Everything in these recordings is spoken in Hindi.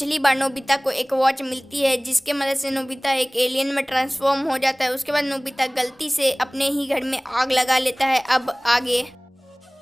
पिछली बार नोबिता को एक वॉच मिलती है, जिसके मदद से नोबिता एक एलियन में ट्रांसफॉर्म हो जाता है। उसके बाद नोबिता गलती से अपने ही घर में आग लगा लेता है। अब आगे।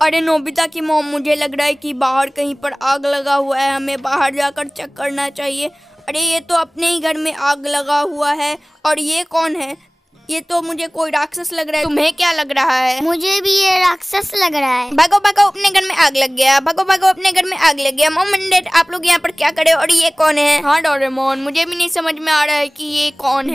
अरे नोबिता की मोम, मुझे लग रहा है कि बाहर कहीं पर आग लगा हुआ है। हमें बाहर जाकर चेक करना चाहिए। अरे ये तो अपने ही घर में आग लगा हुआ है। और ये कौन है? ये तो मुझे कोई राक्षस लग रहा है। तुम्हें क्या लग रहा है? मुझे भी ये राक्षस लग रहा है। भागो भागो अपने घर में आग लग गया। भागो भागो अपने घर में आग लग गया। मोम डैड आप लोग यहाँ पर क्या करे और ये कौन है? हाँ डोरेमोन। मुझे भी नहीं समझ में आ रहा है की ये कौन है।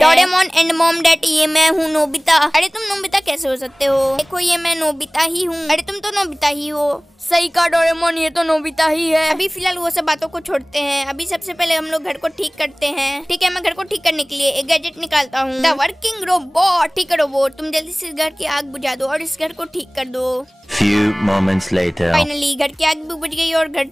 डोरेमोन एंड मोम डैड ये मैं हूँ नोबिता। अरे तुम नोबिता कैसे हो सकते हो? देखो ये मैं नोबिता ही हूँ। अरे तुम तो नोबिता ही हो। सही का डोरेमोन ये तो नोबिता ही है। अभी फ़िलहाल वो सब बातों को छोड़ते हैं। अभी सबसे पहले हम लोग घर को ठीक करते हैं। ठीक है मैं घर को ठीक करने के लिए एक गैजेट निकालता हूँ। द वर्किंग रोबोट ठीक है रोबोट तुम जल्दी से घर की आग बुझा दो और इस घर को ठीक कर दो। Few moments later. फाइनली घर की आग भी बुझ गई और घर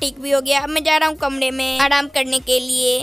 ठीक भी हो गया। अब मैं जा रहा हूँ कमरे में आराम करने के लिए।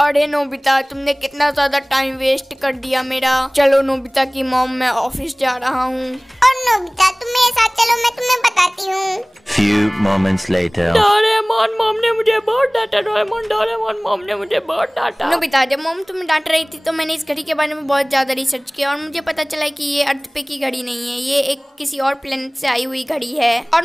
अरे नोबिता तुमने कितना ज़्यादा टाइम वेस्ट कर दिया मेरा। चलो नोबिता की मॉम मैं ऑफ़िस जा रहा हूँ। और नोबिता तुम मेरे साथ चलो मैं तुम्हें बताती हूँ। Few moments later. Doraemon mom ने मुझे बहुत डांटा। डोरेमोन डोरेमोन मॉम ने मुझे बहुत डांटा। नोबिता जब मॉम तुम्हें डांट रही थी तो मैंने इस घड़ी के बारे में बहुत ज़्यादा रिसर्च किया और मुझे पता चला कि ये अर्थ पे की घड़ी नहीं है। ये एक किसी और प्लेनेट से आई हुई घड़ी है। और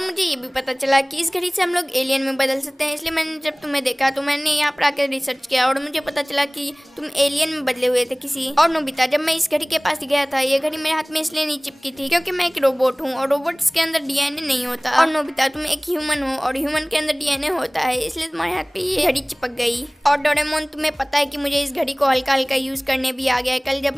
मुझे ये भी पता चला कि इस घड़ी से हम लोग एलियन में बदल सकते हैं। इसलिए मैंने जब तुम्हें देखा तो मैंने यहाँ पर आकर रिसर्च किया और मुझे पता चला कि तुम एलियन में बदले हुए थे किसी। और नोबिता जब मैं इस घड़ी के पास गया था ये घड़ी मेरे हाथ में इसलिए नहीं चिपकी थी क्योंकि मैं एक रोबोट हूँ और रोबोट्स के अंदर डीएनए नहीं होता। और नोबिता तुम एक ह्यूमन हो और ह्यूमन के अंदर डीएनए होता है इसलिए तुम्हारे हाथ पे ये घड़ी चिपक गई। और डोरेमोन तुम्हें पता है कि मुझे इस घड़ी को हल्का हल्का यूज़ करने भी आ गया है। कल जब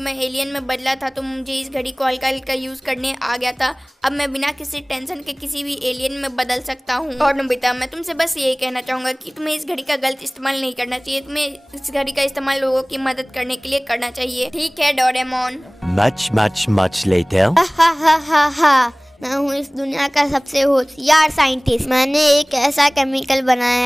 मैं एलियन में बदला था तो मुझे इस घड़ी को हल्का हल्का यूज़ करने आ गया था। अब मैं बिना किसी टेंशन के किसी भी एलियन में बदल सकता हूँ। और नोबिता मैं तुमसे बस यही कहना चाहूँगा कि तुम्हें इस घड़ी का गलत इस्तेमाल नहीं करना चाहिए। तुम्हें इस घड़ी का इस्तेमाल लोगों की मदद करने के लिए करना चाहिए। ठीक है Doraemon Much, much, much later. हा हा हा हा मैं हूँ इस दुनिया का सबसे होशियार साइंटिस्ट। मैंने एक ऐसा केमिकल बनाया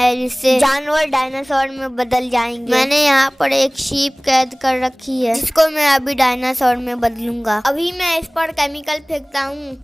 है जिससे जानवर डायनासोर में बदल जाएँगे। मैंने यहाँ पर एक शीप कैद कर रखी है, जिसको मैं अभी डायनासोर में बदलूँगा। अभी मैं इस पर केमिकल फेंकता हूँ।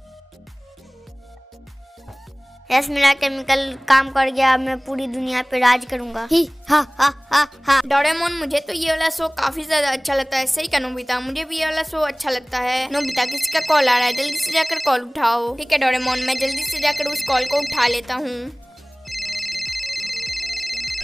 यस मेरा केमिकल काम कर गया मैं पूरी दुनिया पे राज करूँगा। ही हा हा हा हा। डोरेमोन मुझे तो ये वाला शो काफ़ी ज़्यादा अच्छा लगता है। सही का नोबिता मुझे भी ये वाला शो अच्छा लगता है। नोबिता किसी का कॉल आ रहा है? जल्दी से जाकर कॉल उठाओ। ठीक है डोरेमोन मैं जल्दी से जाकर उस कॉल को उठा लेता हूँ।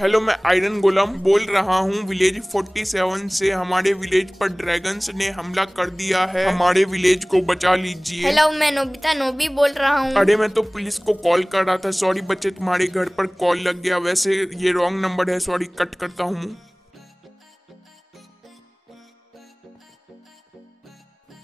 हेलो मैं आयरन गोलम बोल रहा हूँ। विलेज 47 से हमारे विलेज पर ड्रैगन्स ने हमला कर दिया है। हमारे विलेज को बचा लीजिए। हेलो मैं नोबिता नोबी बोल रहा हूँ। अरे मैं तो पुलिस को कॉल कर रहा था। सॉरी बच्चे तुम्हारे घर पर कॉल लग गया। वैसे ये रॉन्ग नंबर है। सॉरी कट करता हूँ।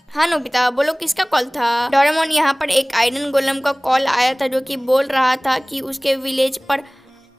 हाँ नोबिता बोलो किसका कॉल था? डोरेमोन यहाँ पर एक आयरन गोलम का कॉल आया था जो कि बोल रहा था कि उसके विलेज पर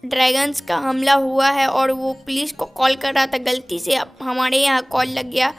ड्रैगन्स का हमला हुआ है और वो पुलिस को कॉल कर रहा था, गलती से। अब हमारे यहाँ कॉल लग गया।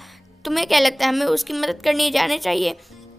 तुम्हें क्या लगता है, हमें उसकी मदद करनी जाना चाहिए?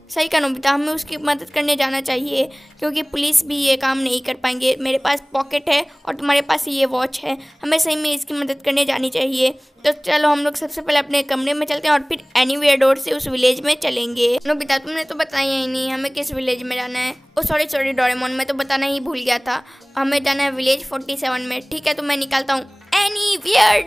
सही का नोबिता हमें उसकी मदद करने जाना चाहिए, क्योंकि पुलिस भी ये काम नहीं कर पाएँगे। मेरे पास पॉकेट है और तुम्हारे पास ये वॉच है। हमें सही में इसकी मदद करने जानी चाहिए। तो चलो, हम लोग सबसे पहले अपने कमरे में चलते हैं और फिर एनीवेयर डोर से उस विलेज में चलेंगे। नोबिता तुमने तो बताया ही नहीं, हमें किस विलेज में जाना है? ओ सॉरी सॉरी डोरेमोन मैं तो बताना ही भूल गया था। हमें जाना है विलेज फोर्टी सेवन में, ठीक है तो मैं निकालता हूँ। एनीवेयर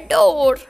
डोर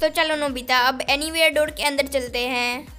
तो चलो नोबिता अब एनीवेयर डोर के अंदर चलते हैं।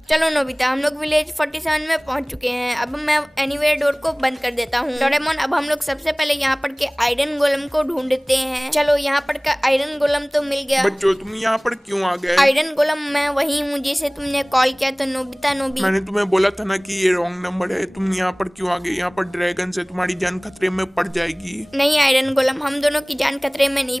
चलो नोबिता हम लोग विलेज 47 में पहुँच चुके हैं। अब मैं एनीवेयर डोर को बंद कर देता हूँ। डोरेमोन अब हम लोग सबसे पहले यहाँ पर के आयरन गोलम को ढूंढते हैं। चलो यहाँ पर का आयरन गोलम तो मिल गया। बच्चों तुम यहाँ पर क्यों आ गए? आयरन गोलम मैं वही हूँ जिसे तुमने कॉल किया तो नोबिता नोबी। मैंने तुम्हें बोला था ना की ये रॉन्ग नंबर है। तुम यहाँ पर क्यों आ गए? यहाँ पर ड्रैगन से तुम्हारी जान खतरे में पड़ जाएगी। नहीं आयरन गोलम हम दोनों की जान खतरे में नहीं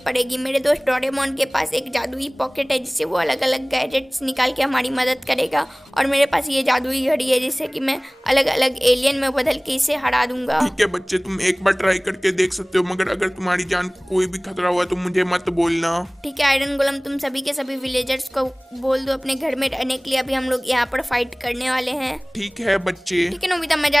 पड़ेगी। मेरे दोस्त डोरेमोन के पास एक जादुई पॉकेट है जिससे वो अलग अलग गैजेट्स निकाल के हमारी मदद करेगा। और मेरे पास ये जादुई घड़ी है जिससे कि मैं अलग अलग एलियन में बदल के इसे हरा दूँगा। ठीक है बच्चे तुम एक बार ट्राई करके देख सकते हो मगर अगर तुम्हारी जान को कोई भी खतरा हुआ तो मुझे मत बोलना। ठीक है आयरन गोलम तुम सभी के सभी विलेजर्स को बोल दो अपने घर में रहने के लिए अभी हम लोग यहाँ पर फाइट करने वाले हैं। ठीक है बच्चे। ठीक है नोबिता मैं जा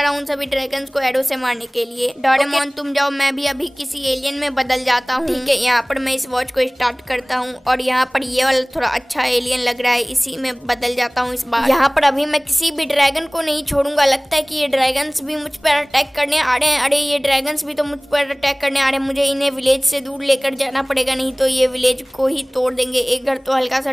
रहा हूँ उन सभी ड्रैगन को एरो से मारने के लिए। डोरेमोन तुम जाओ मैं भी अभी किसी एलियन में बदल जाता हूँ। ठीक है यहाँ पर मैं इस वॉच को स्टार्ट करता हूँ और यहाँ पर ये वाला थोड़ा अच्छा एलियन लग रहा है इसी में बदल जाता हूँ इस बार। यहाँ पर अभी मैं किसी भी ड्रैगन को नहीं छोड़ूँगा। लगता है कि ये ड्रैगन्स भी मुझ पर अटैक करने आ रहे हैं। अरे, ये ड्रैगन्स भी तो मुझ पर अटैक करने आ रहे हैं। मुझे इन्हें विलेज से दूर लेकर जाना पड़ेगा, नहीं तो ये विलेज को ही तोड़ देंगे। एक घर तो हल्का सा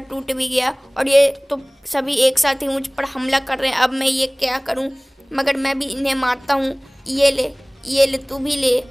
टूट भी गया और ये तो सभी एक साथ ही मुझ पर हमला कर रहे हैं। अब मैं ये क्या करूँ? मगर मैं भी इन्हें मारता हूँ। ये ले ये ले, तू भी ले।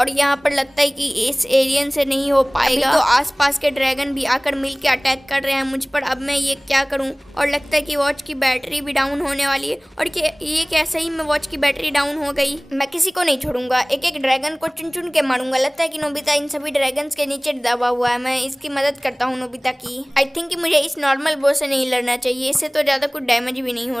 और यहाँ पर लगता है कि इस एरियन से नहीं हो पाएगा। तो आसपास के ड्रैगन भी आकर मिल के अटैक कर रहे हैं मुझ पर अब मैं ये क्या करूँ? और लगता है कि वॉच की बैटरी भी डाउन होने वाली है। और ये कैसे ही मैं वॉच की बैटरी डाउन हो गई? मैं किसी को नहीं छोड़ूँगा एक एक ड्रैगन को चुन चुन के मारूँगा। लगता है कि नोबिता इन सभी ड्रैगन के नीचे दबा हुआ है मैं इसकी मदद करता हूँ नोबिता की। आई थिंक मुझे इस नॉर्मल बो से नहीं लड़ना चाहिए इससे तो ज़्यादा कुछ डैमेज भी नहीं हो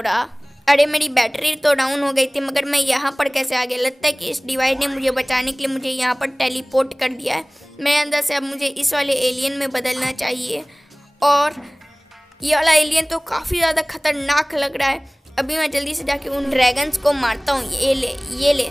रहा। अरे मेरी बैटरी तो डाउन हो गई थी, मगर मैं यहाँ पर कैसे आ गया लगता है कि इस डिवाइस ने मुझे बचाने के लिए मुझे यहाँ पर टेलीपोर्ट कर दिया है। मेरे अंदर से अब मुझे इस वाले एलियन में बदलना चाहिए। और ये वाला एलियन तो काफ़ी ज़्यादा खतरनाक लग रहा है। अभी मैं जल्दी से जाके उन ड्रैगन्स को मारता हूँ। ये ले ये ले।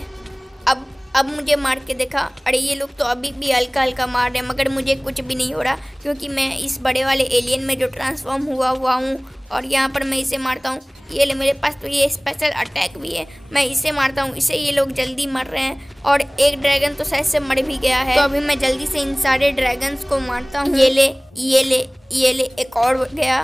अब मुझे मार के देखा। अरे, ये लोग तो अभी भी हल्का हल्का मार रहे हैं, मगर मुझे कुछ भी नहीं हो रहा, क्योंकि मैं इस बड़े वाले एलियन में जो ट्रांसफॉर्म हुआ हुआ हूँ, और यहाँ पर मैं इसे मारता हूँ। ये ले, मेरे पास तो ये स्पेशल अटैक भी है। मैं इसे मारता हूँ, इसे ये लोग जल्दी मर रहे हैं, और एक ड्रैगन तो शायद से मर भी गया है। तो अभी मैं जल्दी से इन सारे ड्रैगन्स को मारता हूँ। ये ले ये ले ये ले, एक और गया।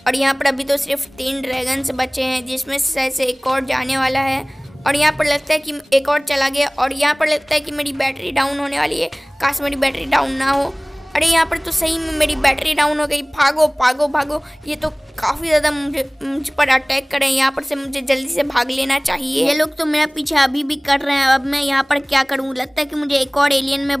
और यहाँ पर अभी तो सिर्फ़ तीन ड्रैगन्स बचे हैं, जिसमें शायद से एक और जाने वाला है। और यहाँ पर लगता है कि एक और चला गया और यहाँ पर लगता है कि मेरी बैटरी डाउन होने वाली है। काश मेरी बैटरी डाउन ना हो। अरे यहाँ पर तो सही में मेरी बैटरी डाउन हो गई। भागो भागो भागो। ये तो काफ़ी ज़्यादा मुझे, मुझ पर अटैक करें। यहाँ पर से मुझे जल्दी से भाग लेना चाहिए। ये लोग तो मेरा पीछे अभी भी कर रहे हैं। अब मैं यहाँ पर क्या करूँ? लगता है कि मुझे एक और एलियन में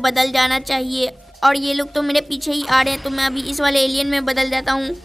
बदल जाना चाहिए। और ये लोग तो मेरे पीछे ही आ रहे हैं तो मैं अभी इस वाले एलियन में बदल जाता हूँ।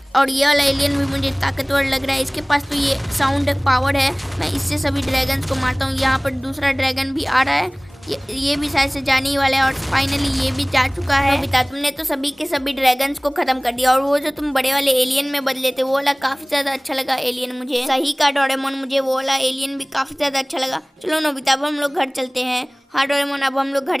और ये वाला एलियन भी मुझे ताकतवर लग रहा है। इसके पास तो ये साउंड पावर है। मैं इससे सभी ड्रैगन्स को मारता हूँ। यहाँ पर दूसरा ड्रैगन भी आ रहा है। ये ये भी शायद से जाने ही वाला है और फाइनली ये भी जा चुका है। बिता तुमने तो सभी के सभी ड्रैगन्स को खत्म कर दिया और वो जो तुम बड़े वाले एलियन में बदले थे, वो वाला काफ़ी ज़्यादा अच्छा लगा एलियन मुझे। सही का डोरेमोन मुझे, वो वाला एलियन भी काफ़ी ज़्यादा अच्छा लगा। चलो नोबिता अब हम लोग घर चलते हैं। हाँ डोरेमोन, अब हम लोग घर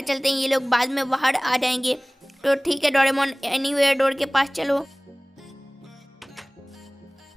चलते हैं। ये लोग बाद में बाहर आ जाएँगे। तो ठीक है डोरेमोन एनी डोर के पास चलो।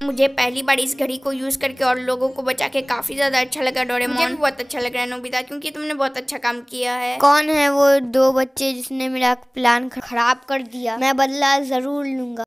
मुझे पहली बार इस घड़ी को यूज़ करके और लोगों को बचा के काफ़ी ज़्यादा अच्छा लगा डोरेमोन। मुझे बहुत अच्छा लग रहा है नोबिता क्योंकि तुमने बहुत अच्छा काम किया है। कौन है वो दो बच्चे जिसने मेरा प्लान खराब कर दिया? मैं बदला ज़रूर लूँगा।